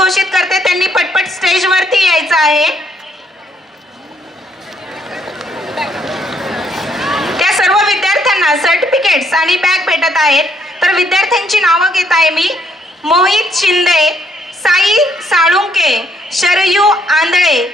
घोषित करते त्यांनी पटपट स्टेजवरती यायचं आहे. त्या सर्व विद्यार्थ्यांना सर्टिफिकेट्स आणि बॅग भेटत आहेत. तर विद्यार्थ्यांची नावं घेत आहे मी. मोहित शिंदे साई साळुंके शरयू आंधळे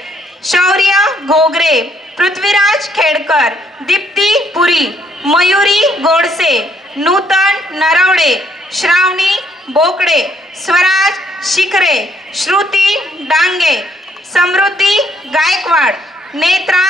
शौर्य घोगरे पृथ्वीराज खेडकर दीप्ती पुरी मयुरी गोडसे नूतन नरवडे श्रावणी बोकडे स्वराज शिखरे श्रुती डांगे समृद्धी गायकवाड नेत्रा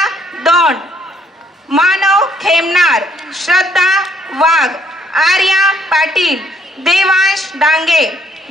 दोंड मानव खेमनार श्रद्धा वाघ आर्या पाटील देवांश डांगे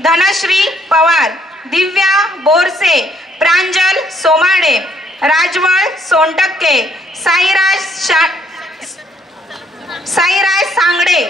धनश्री पवार दिव्या बोरसे प्रांजल सोमाडे राजवळ सोनटक्के साईराज शा साईराज सांगडे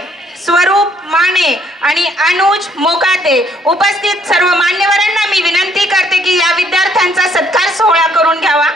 स्वरूप माने आणि अनुज मोकाते उपस्थित सर्व मान्यवरांना मी विनंती करते की या विद्यार्थ्यांचा सत्कार सोहळा करून घ्यावा.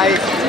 Nice.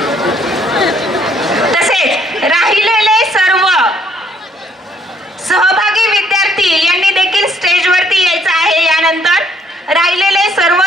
I'm राहिलेले सर्व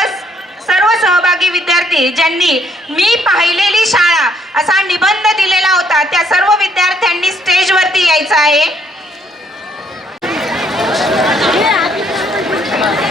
सर्व सहभागी विद्यार्थी ज्यांनी मी पाहिलेली शाळा असा निबंध दिलेला होता त्या सर्व विद्यार्थ्यांनी स्टेजवरती यायचं आहे.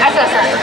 असं असं.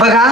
बघा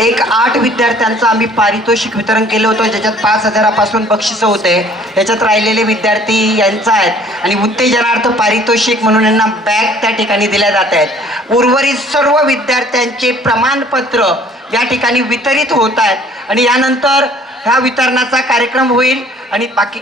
एक आठ विद्यार्थ्यांचं आम्ही पारितोषिक वितरण केलं होतं. ज्याच्यात पाच हजारापासून बक्षिसं होते. याच्यात राहिलेले विद्यार्थी यांचा आहेत. आणि उत्तेजनार्थ पारितोषिक म्हणून यांना बॅग त्या ठिकाणी दिल्या जात आहेत. उर्वरित सर्व विद्यार्थ्यांचे प्रमाणपत्र या ठिकाणी वितरित होत आहेत. आणि यानंतर ह्या वितरणाचा कार्यक्रम होईल आणि बाकी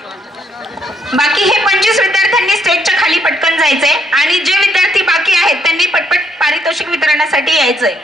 बाकी हे पंचवीस विद्यार्थ्यांनी स्टेजच्या खाली पटकन जायचंय आणि जे विद्यार्थी बाकी आहेत त्यांनी पटपट पारितोषिक वितरणासाठी यायचंय.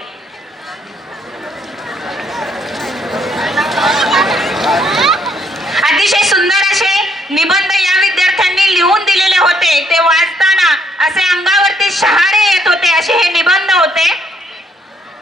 अतिशय सुंदर असे निबंध या विद्यार्थ्यांनी लिहून दिलेले होते. ते वाचताना असे अंगावरती शहारे येत होते असे हे निबंध होते.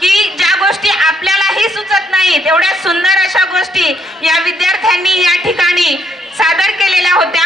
की ज्या गोष्टी आपल्यालाही सुचत नाहीत एवढ्या सुंदर अशा गोष्टी या विद्यार्थ्यांनी या ठिकाणी सादर केलेल्या होत्या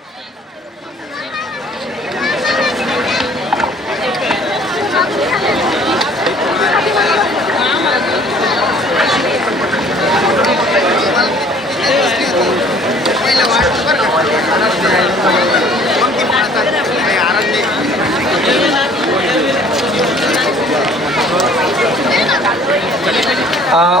अ,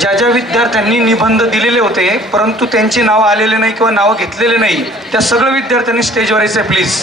ज्या ज्या विद्यार्थ्यांनी निबंध दिलेले होते परंतु त्यांची नावं आलेले नाही किंवा नावं घेतलेले नाही. त्या सगळ्या विद्यार्थ्यांनी स्टेजवर यायचं आहे प्लीज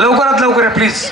लवकरात लवकर आहे प्लीज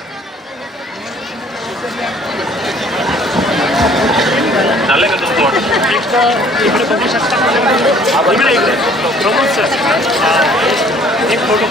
एक फोटो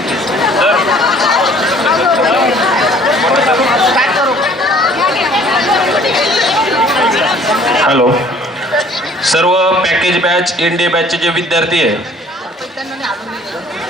सर्व पॅकेज बॅच इंडे बॅचचे जे विद्यार्थी आहे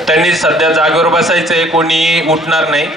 त्यांनी सध्या जागेवर बसायचं आहे कोणी उठणार नाही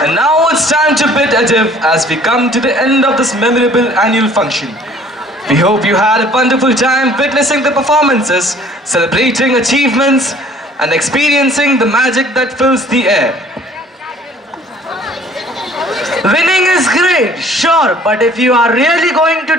And now it's time to bid adieu as we come to the end of this memorable annual function. We hope you had a wonderful time witnessing the performances, celebrating achievements, and experiencing the magic that fills the air. Winning is great, sure, but if you are really going to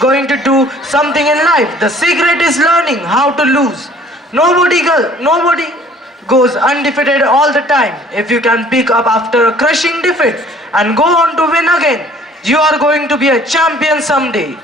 going to do something in life, the secret is learning how to lose. Nobody go, nobody goes undefeated all the time. If you can pick up after a crushing defeat and go on to win again, you are going to be a champion someday.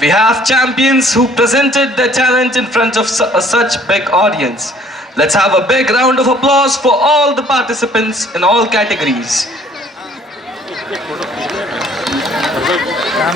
We have champions who presented their talent in front of su- uh, such big audience. Let's have a big round of applause for all the participants in all categories.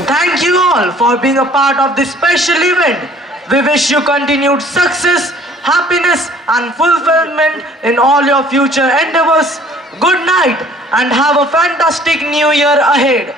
Thank you all for being a part of this special event. We wish you continued success, happiness, and fulfillment in all your future endeavors. Good night and have a fantastic new year ahead.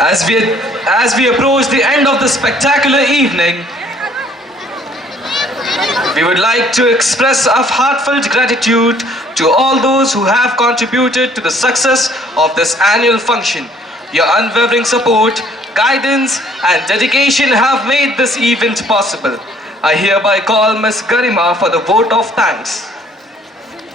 As we as we approach the end of the spectacular evening, we would like to express our heartfelt gratitude to all those who have contributed to the success of this annual function. Your unwavering support, guidance, and dedication have made this event possible. I hereby call Ms. Garima for the vote of thanks.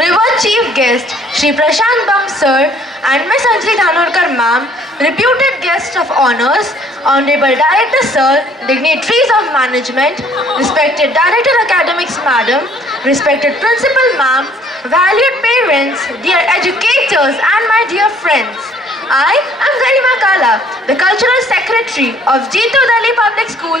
River Chief Guest Shri Prashant Bam Sir and Miss Anjali Dhanorkar Ma'am, reputed guests of honors, Honorable Director Sir, dignitaries of management, respected Director Academics Madam, respected Principal Ma'am, valued parents, dear educators and my dear friends. I am Garima Kala, the Cultural Secretary of Jeetu Dali Public School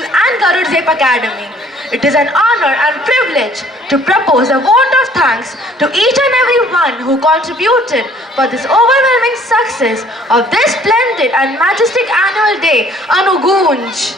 and Garud Zep Academy. It is an honor and privilege to propose a vote of thanks to each and every one who contributed for this overwhelming success of this splendid and majestic annual day, Anugunj.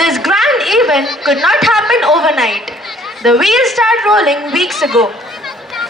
This grand event could not happen overnight. The wheels started rolling weeks ago.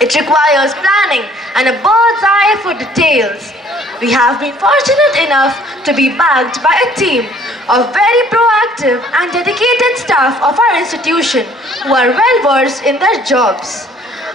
It requires planning and a bird's eye for details. We have been fortunate enough to be backed by a team of very proactive and dedicated staff of our institution who are well versed in their jobs.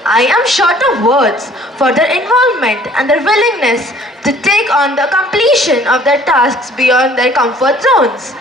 I am short of words for their involvement and their willingness to take on the completion of their tasks beyond their comfort zones.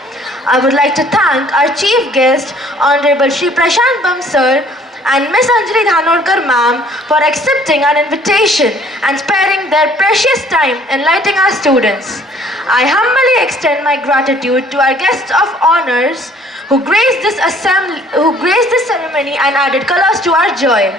I would like to thank our chief guest, Honorable Shri Prashant Bam Sir, and Miss Anjali Dhanorkar ma'am for accepting our invitation and sparing their precious time enlightening our students. I humbly extend my gratitude to our guests of honors who graced this assembly, who graced this ceremony and added colors to our joy.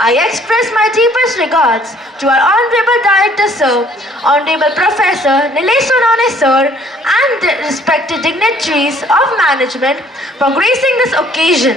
I express my deepest regards to our Honorable Director Sir, Honorable Professor Nilesh Sir, and respected dignitaries of management for gracing this occasion.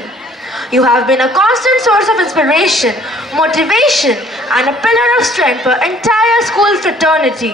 You have been a constant source of inspiration, motivation, and a pillar of strength for entire school fraternity.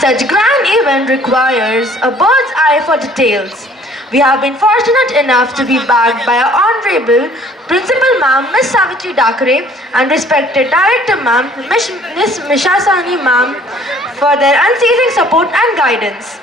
Such grand event requires a bird's eye for details. We have been fortunate enough to be backed by our honorable Principal Ma'am Miss Savitri Dakre and respected Director Ma'am Miss Miss Misha Sani Ma'am for their unceasing support and guidance.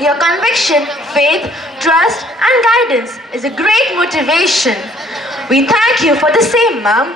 Your conviction, faith, trust, and guidance is a great motivation. We thank you for the same, ma'am.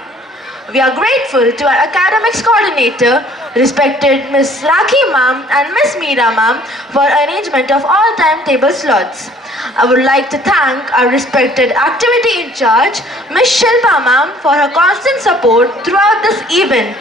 We are grateful to our academics coordinator, respected Miss Rakhi ma'am and Miss Meera ma'am for arrangement of all timetable slots. I would like to thank our respected activity in charge, Miss Shilpa ma'am for her constant support throughout this event.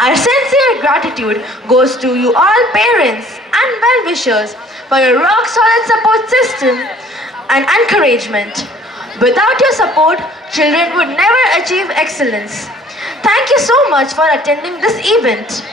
Our sincere gratitude goes to you all parents and well-wishers for your rock-solid support system and encouragement. Without your support, children would never achieve excellence. Thank you so much for attending this event.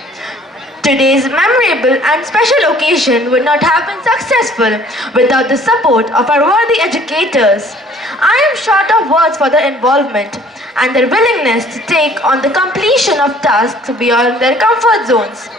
Today's memorable and special occasion would not have been successful without the support of our worthy educators. I am short of words for their involvement and their willingness to take on the completion of tasks beyond their comfort zones.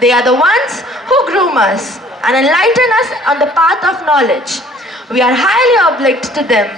They are the ones who groom us and enlighten us on the path of knowledge. We are highly obliged to them.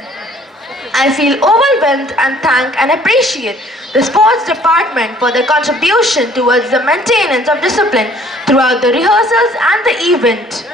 I feel overwhelmed and thank and appreciate the sports department for their contribution towards the maintenance of discipline throughout the rehearsals and the event.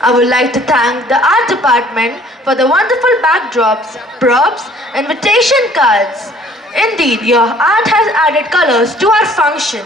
I would like to thank the art department for the wonderful backdrops, props, invitation cards. Indeed, your art has added colors to our function.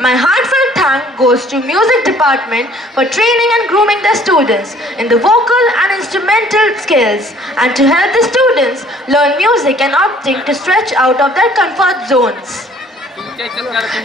My heartfelt thank goes to music department for training and grooming the students in the vocal and instrumental skills and to help the students learn music and opting to stretch out of their comfort zones.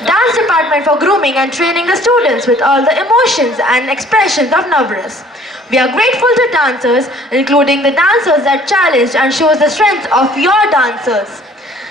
Dance department for grooming and training the students with all the emotions and expressions of Navras. We are grateful to dancers, including the dancers that challenged and shows the strength of your dancers.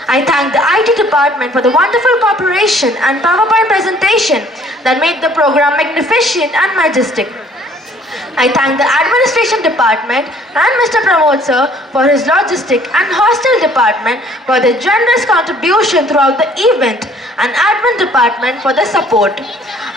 I thank the IT department for the wonderful cooperation and PowerPoint presentation that made the program magnificent and majestic. I thank the administration department and Mr. Pramod sir for his logistic and hostel department for their generous contribution throughout the event and admin department for the support.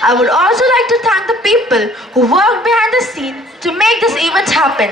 I would also like to thank the people who worked behind the scenes to make this event happen.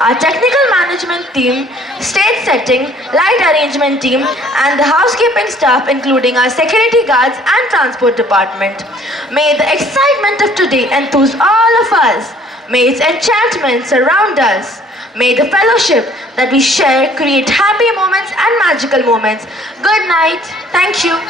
Our technical management team, stage setting, light arrangement team, and the housekeeping staff, including our security guards and transport department. May the excitement of today enthuse all of us. May its enchantment surround us. May the fellowship that we share create happy moments and magical moments. Good night. Thank you.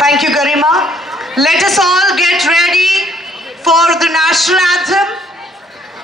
Thank you, Garima. Let us all get ready for the national anthem.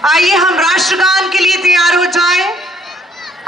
आइए हम राष्ट्रगान के लिए तैयार हो जाएँ।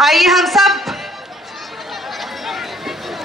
आइए हम सब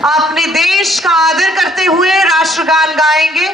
अपने देश का आदर करते हुए राष्ट्रगान गाएँगे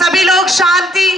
सभी लोग शांति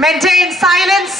मेंटेन साइलेंस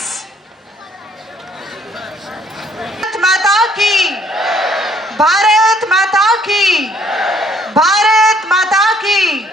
माता की, भारत माता की, भारत माता की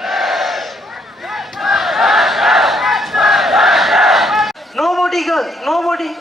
Nobody goes, nobody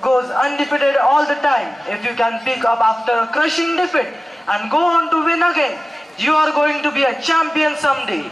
goes undefeated all the time. If you can pick up after a crushing defeat and go on to win again, you are going to be a champion someday.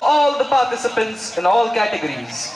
All the participants in all categories.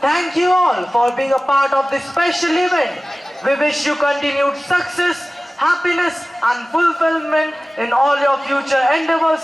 Thank you all for being a part of this special event. We wish you continued success, happiness, and fulfillment in all your future endeavors.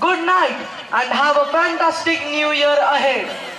Good night and have a fantastic new year ahead.